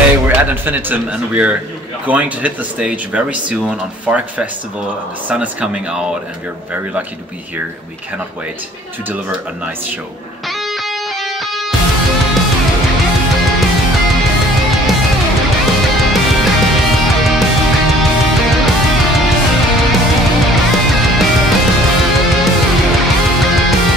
Hey, we're Ad Infinitum and we're going to hit the stage very soon on Fark Festival. The sun is coming out and we're very lucky to be here we cannot wait to deliver a nice show.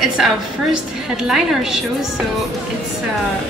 It's our first headliner show, so it's uh,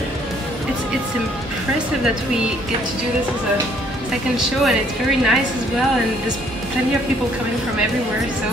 it's it's impressive that we get to do this as a second show, and it's very nice as well. And there's plenty of people coming from everywhere, so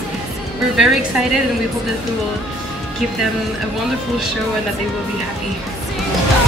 we're very excited, and we hope that we will give them a wonderful show and that they will be happy.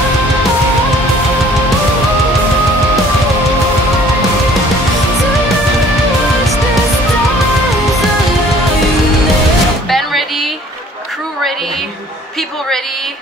People ready.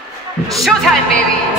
Showtime, baby!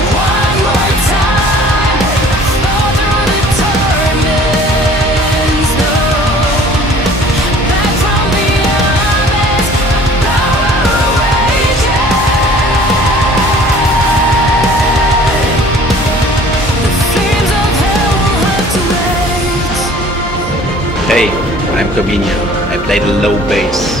Hey, I'm Korbinian. I play the low bass.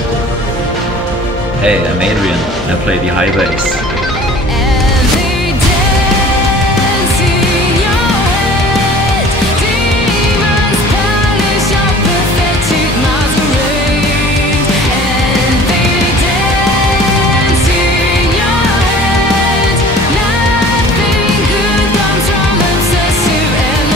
Hey, I'm Adrian. and I play the high bass.